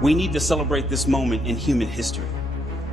we need to celebrate this moment in human history.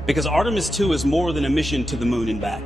Because Artemis 2 is more than a mission to the moon and back.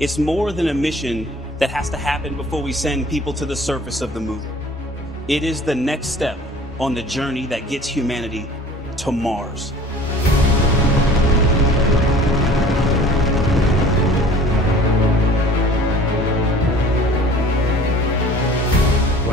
It's more than a mission that has to happen before we send people to the surface of the moon. It is the next step on the journey that gets humanity to Mars.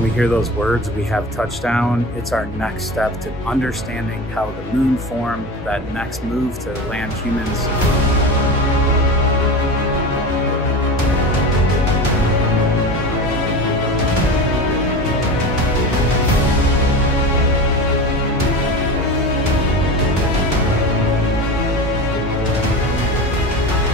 When we hear those words, we have touchdown. It's our next step to understanding how the moon formed, that next move to land humans.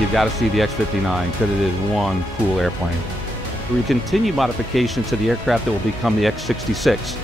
You've got to see the X-59 because it is one cool airplane. We continue modifications to the aircraft that will become the X-66.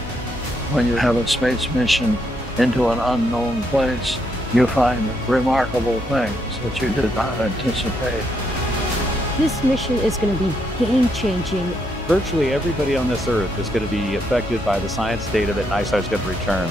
When you have a space mission into an unknown place, you find remarkable things that you did not anticipate. This mission is going to be game changing. Virtually everybody on this Earth is going to be affected by the science data that NISAR is going to return.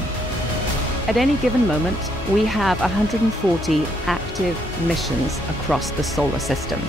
At any given moment, we have 140 active missions across the solar system.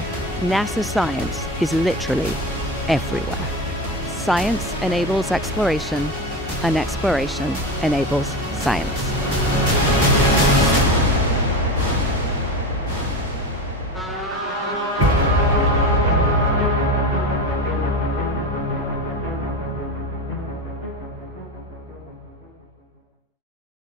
NASA science is literally everywhere. Science enables exploration, and exploration enables science.